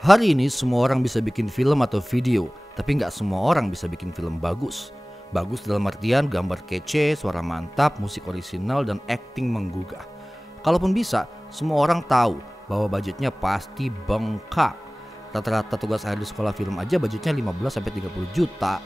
Hari ini semua orang bisa bikin film atau video, tapi nggak semua orang bisa bikin film bagus. Bagus dalam artian gambar kece, suara mantap, musik orisinal, dan acting menggugah. Kalaupun bisa, semua orang tahu bahwa budgetnya pasti bengkak. Rata-rata tugas akhir di sekolah film aja budgetnya 15-30 juta.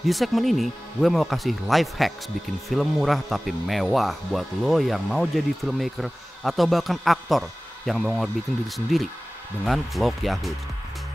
Di segmen ini, gue mau kasih life hacks bikin film murah tapi mewah buat lo yang mau jadi filmmaker atau bahkan aktor yang mau ngorbitin diri sendiri dengan vlog Yahoo.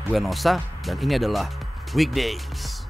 Gue Nosa dan ini adalah Weekdays.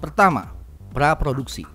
Pertama, praproduksi.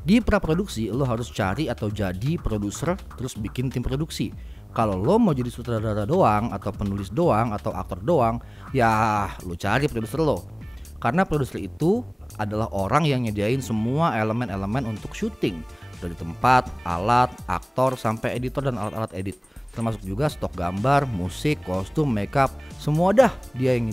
Di praproduksi lo harus cari atau jadi produser terus bikin tim produksi. Kalau lo mau jadi sutradara doang atau penulis doang atau aktor doang, ya lo cari produser lo. Karena produser itu adalah orang yang nyediain semua elemen-elemen untuk syuting dari tempat, alat, aktor sampai editor dan alat-alat edit. Termasuk juga stok gambar, musik, kostum, makeup, semua dah dia yang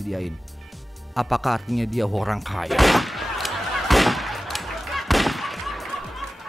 nyediain. Apakah artinya dia orang kaya?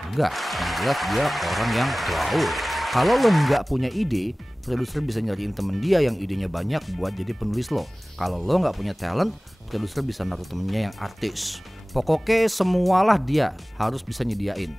Enggak, yang jelas dia orang yang gaul. Kalau lo nggak punya ide, produser bisa nyariin temen dia yang idenya banyak buat jadi penulis lo. Kalau lo nggak punya talent, produser bisa naruh temennya yang artis. Pokoknya semualah dia harus bisa nyediain.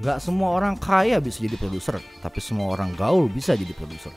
Gak semua orang kaya bisa jadi produser, tapi semua orang gaul bisa jadi produser.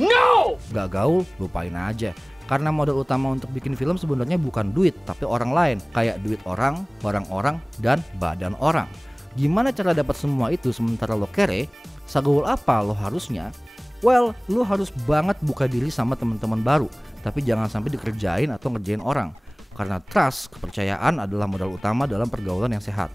No! Gak gaul, lupain aja. Karena modal utama untuk bikin film sebenarnya bukan duit, tapi orang lain. Kayak duit orang, orang-orang, dan badan orang. Gimana cara dapat semua itu sementara lo kere? Sagaul apa lo harusnya? Well, lo harus banget buka diri sama teman-teman baru, tapi jangan sampai dikerjain atau ngerjain orang. Karena trust, kepercayaan adalah modal utama dalam pergaulan yang sehat.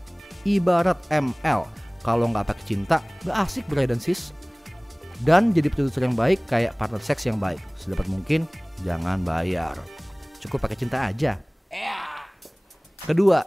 Ibarat ML, kalau nggak pakai cinta, gak asik dan sis. Dan jadi produser yang baik kayak partner seks yang baik. Sedapat mungkin, jangan bayar. Cukup pakai cinta aja. Kedua,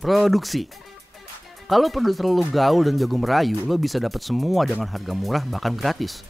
produksi. Kalau produser lu gaul dan jago merayu, lo bisa dapat semua dengan harga murah bahkan gratis.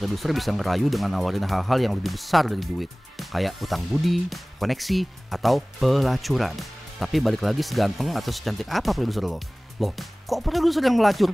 Produser bisa ngerayu dengan nawarin hal-hal yang lebih besar dari duit, kayak utang budi, koneksi, atau pelacuran. Tapi balik lagi seganteng atau secantik apa produser lo? Loh, kok produser yang melacur?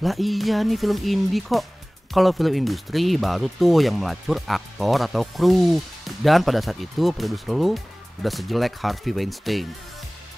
Lah iya nih film indie kok. Kalau film industri baru tuh yang melacur aktor atau kru. Dan pada saat itu produser lu udah sejelek Harvey Weinstein.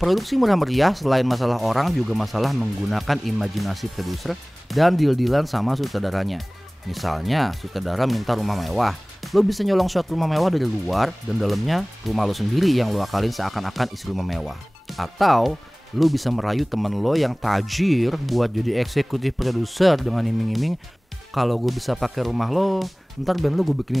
Produksi murah meriah selain masalah orang juga masalah menggunakan imajinasi produser dan deal-dealan sama sutradaranya. Misalnya, sutradara minta rumah mewah. Lo bisa nyolong shot rumah mewah dari luar dan dalamnya rumah lo sendiri yang lo akalin seakan-akan isi rumah mewah. Atau lo bisa merayu temen lo yang tajir buat jadi eksekutif produser dengan iming-iming kalau gue bisa pakai rumah lo, ntar band lo gue bikinin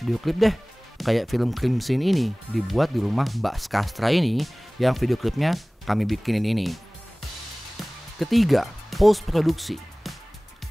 video klip deh. Kayak film Crimson ini dibuat di rumah Mbak Skastra ini yang video klipnya kami bikinin ini. Ketiga, post produksi.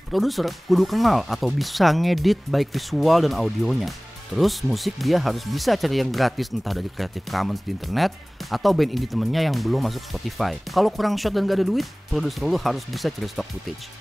Produser kudu kenal atau bisa ngedit baik visual dan audionya. Terus musik dia harus bisa cari yang gratis entah dari Creative Commons di internet atau band indie temennya yang belum masuk Spotify. Kalau kurang shot dan gak ada duit, produser lu harus bisa cari stock footage.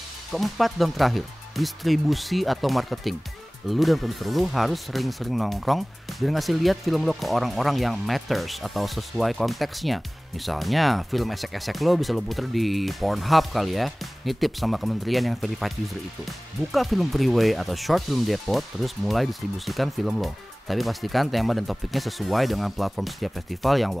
Keempat dan terakhir, distribusi atau marketing lu dan produser lu harus sering-sering nongkrong dan ngasih lihat film lo ke orang-orang yang matters atau sesuai konteksnya. Misalnya, film esek-esek lo bisa lo puter di Pornhub kali ya. Ini tips sama kementerian yang verified user itu. Buka film freeway atau short film depot terus mulai distribusikan film lo. Tapi pastikan tema dan topiknya sesuai dengan platform setiap festival yang lo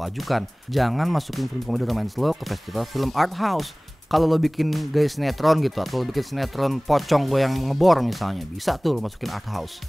ajukan. Jangan masukin film komedi romance lo ke festival film art house kalau lo bikin gaya sinetron gitu atau lo bikin sinetron pocong gue yang ngebor misalnya bisa tuh lo masukin art house.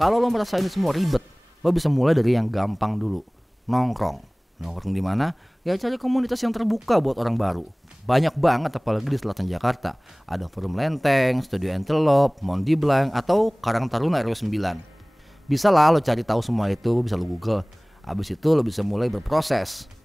Kalau lo merasa ini semua ribet lo bisa mulai dari yang gampang dulu nongkrong. Nongkrong di mana? Ya cari komunitas yang terbuka buat orang baru. Banyak banget apalagi di selatan Jakarta. Ada forum Lenteng, Studio Antelope, Mondi Blank atau Karang Taruna RW 9 bisa lah lo cari tahu semua itu bisa lo google. Abis itu lo bisa mulai berproses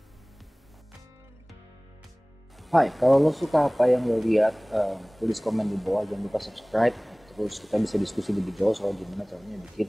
Hai, kalau lo suka apa yang lo lihat, uh, tulis komen di bawah, jangan lupa subscribe. Terus kita bisa diskusi lebih jauh soal gimana caranya bikin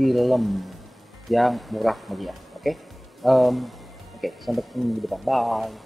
film. yang murah meriah. Oke, Em, oke sampai ketemu di depan. Bye.